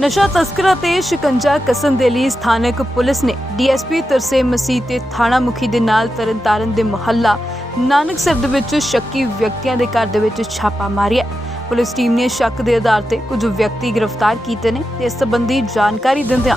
ਨਸ਼ਾ ਤਸਕਰਾਂ ਤੇ ਸ਼ਿਕੰਜਾ ਕਸਣ ਦੇ ਲਈ ਸਥਾਨਕ ਪੁਲਿਸ ਨੇ ਡੀਐਸਪੀ ਤਰਸੇਮ ਮਸੀਹ ਤੇ ਥਾਣਾ ਮੁਖੀ ਦੇ ਨਾਲ ਤਰਨਤਾਰਨ ਦੇ ਮੁਹੱਲਾ ਨਾਨਕਸਰ ਦੇ ਵਿੱਚ ਸ਼ੱਕੀ ਵਿਅਕਤੀਆਂ ਦੇ ਘਰ ਦੇ ਵਿੱਚ ਛਾਪਾ ਮਾਰਿਆ। ਪੁਲਿਸ ਟੀਮ ਨੇ ਸ਼ੱਕ ਦੇ ਆਧਾਰ ਤੇ ਕੁਝ ਵਿਅਕਤੀ ਗ੍ਰਿਫਤਾਰ ਕੀਤੇ ਨੇ ਤੇ ਇਸ ਸੰਬੰਧੀ ਜਾਣਕਾਰੀ ਦਿੰਦਿਆਂ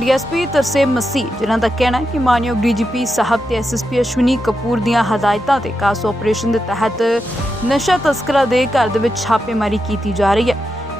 ਡੀਐਸਪੀ ਤਰਸੇਮ ਮਸੀਹ, ਜਿਨ੍ਹਾਂ ਦਾ ਕਹਿਣਾ ਹੈ ਕਿ ਮਾਨਯੋਗ ਡੀਜੀਪੀ ਸਾਹਿਬ ਤੇ ਐਸਐਸਪੀ ਅਸ਼ਵਨੀ ਕਪੂਰ ਦੀਆਂ ਹਦਾਇਤਾਂ ਤੇ ਕਾਸ ਆਪਰੇਸ਼ਨ ਦੇ ਤਹਿਤ ਨਸ਼ਾ ਤਸਕਰਾਂ ਦੇ ਘਰ ਦੇ ਵਿੱਚ ਛਾਪੇਮਾਰੀ ਕੀਤੀ ਜਾ ਰਹੀ ਹੈ।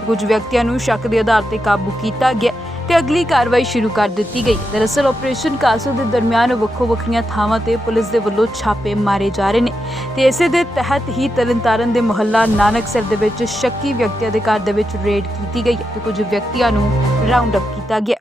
ਕੁਝ ਵਿਅਕਤੀਆਂ ਨੂੰ ਸ਼ੱਕ ਦੇ ਆਧਾਰ ਤੇ ਕਾਬੂ ਕੀਤਾ ਗਿਆ ਤੇ ਅਗਲੀ ਕਾਰਵਾਈ ਸ਼ੁਰੂ ਕਰ ਦਿੱਤੀ ਗਈ। ਦਰਅਸਲ ਆਪਰੇਸ਼ਨ ਕਾਸੋ ਦੇ ਦਰਮਿਆਨ ਵੱਖੋ ਵੱਖਰੀਆਂ ਥਾਵਾਂ ਤੇ ਪੁਲਿਸ ਦੇ ਵੱਲੋਂ ਛਾਪੇ ਮਾਰੇ ਜਾ ਰਹੇ ਨੇ ਤੇ ਇਸੇ ਦੇ ਤਹਿਤ ਹੀ ਤਰਨਤਾਰਨ ਦੇ ਮੁਹੱਲਾ ਨਾਨਕਸਰ ਦੇ ਵਿੱਚ ਸ਼ੱਕੀ ਵਿਅਕਤੀਆਂ ਦੇ ਘਰ ਦੇ ਵਿੱਚ ਰੇਡ ਕੀਤੀ ਗਈ ਤੇ ਕੁਝ ਵਿਅਕਤੀਆਂ ਨੂੰ ਰਾਉਂਡ ਅਪ ਕੀਤਾ ਗਿਆ।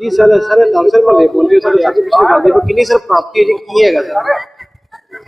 ਜੀ, ਸਰ ਸਰ, ਨਾਮ ਸਰ ਭੱਲੇ ਬੋਲਦੇ ਸਰ ਸਭ ਪਿਛਲੇ ਕਰਦੇ ਪਰ ਕਿੰਨੀ ਸਰ ਪ੍ਰਾਪਤੀ ਹੈ ਜੀ? ਕੀ ਹੈਗਾ ਸਰ?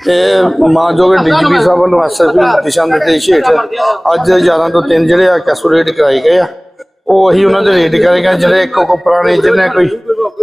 ਇਹ ਮਾਨਯੋਗ ਡੀਜੀਪੀ ਸਾਹਿਬ ਵੱਲੋਂ ਐਸਐਸਪੀ ਦਿਸ਼ਾ ਨਿਰਦੇਸ਼ ਹੇਠ ਅੱਜ 11 ਤੋਂ 3 ਜਿਹੜੇ ਆ ਕੈਸੋ ਰੇਡ ਕਰਾਏ ਗਏ ਆ। ਉਹ ਅਸੀਂ ਉਹਨਾਂ ਦੇ ਰੇਡ ਕਰੇਗਾ ਜਿਹੜੇ ਕੋ ਕੋ ਪੁਰਾਣੇ ਜਿਹਨੇ ਕੋਈ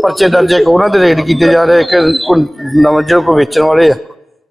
ਪਰਚੇ ਦਰਜ ਹੈ ਉਹਨਾਂ ਦੇ ਰੇਟ ਕੀਤੇ ਜਾ ਰਹੇ ਇੱਕ ਕੋਈ ਜਿਹੜੇ ਕੋ ਵੇਚਣ ਵਾਲੇ ਆ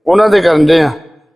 ਉਹਨਾਂ ਦੇ ਕਰਦੇ ਆ।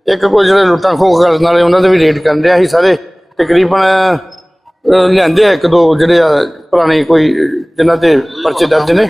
ਇੱਕ ਕੋਈ ਜਿਹੜੇ ਲੁੱਟਾਂ ਖੋਹ ਕਰਨ ਵਾਲੇ ਉਹਨਾਂ ਦੇ ਵੀ ਰੇਟ ਕਰਦੇ ਆ। ਅਸੀਂ ਸਾਰੇ ਤਕਰੀਬਨ ਅਹ, ਲਿਆਂਦੇ ਆ ਇੱਕ ਦੋ ਜਿਹੜੇ ਆ ਪੁਰਾਣੇ ਕੋਈ ਜਿਨ੍ਹਾਂ ਤੇ ਪਰਚੇ ਦਰਜ ਨੇ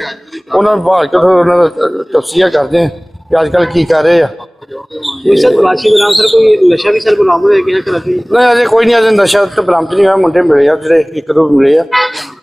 ਉਹਨਾਂ ਨੂੰ ਭਾਲ ਕੇ ਫਿਰ ਉਹਨਾਂ ਦਾ ਤਫਸੀਆ ਕਰਦੇ ਆ ਕਿ ਅੱਜ ਕੱਲ ਕੀ ਕਰ ਰਹੇ ਆ। ਕੋਈ ਸਰ ਤਲਾਸ਼ੀ ਦੌਰਾਨ ਸਰ ਕੋਈ ਨਸ਼ਾ ਵੀ ਸਰ ਬਰਾਮਦ ਹੋਇਆ ਕਿ ਘਰ ਜੀ ਨਹੀਂ ਅਜੇ ਕੋਈ ਨਹੀਂ ਅਜੇ ਨਸ਼ਾ ਤੇ ਬਰਾਮਦ ਨਹੀਂ ਹੋਇਆ ਮੁੰਡੇ ਮਿਲੇ ਆ ਜਿਹੜੇ ਇੱਕ ਦੋ ਮਿਲੇ ਆ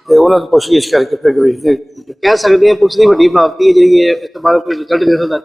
ਤੇ ਉਹਨਾਂ ਤੋਂ ਪੁੱਛਗਿੱਛ ਕਰਕੇ ਫਿਰ ਵੇਖਦੇ ਕਹਿ ਸਕਦੇ ਆ ਪੁਲਿਸ ਦੀ ਵੱਡੀ ਪ੍ਰਾਪਤੀ ਹੈ ਜਿਹੜੀ ਇਹ ਇਸ ਤੋਂ ਬਾਅਦ ਕੋਈ ਰਿਜ਼ਲਟ ਦੇ ਸਕਦਾ।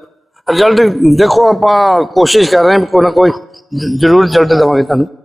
ਰਿਜ਼ਲਟ ਦੇਖੋ ਆਪਾਂ ਕੋਸ਼ਿਸ਼ ਕਰ ਰਹੇ ਹਾਂ ਕੋਈ ਨਾ ਕੋਈ ਜ਼ਰੂਰ ਰਿਜ਼ਲਟ ਦੇਵਾਂਗੇ ਤੁਹਾਨੂੰ।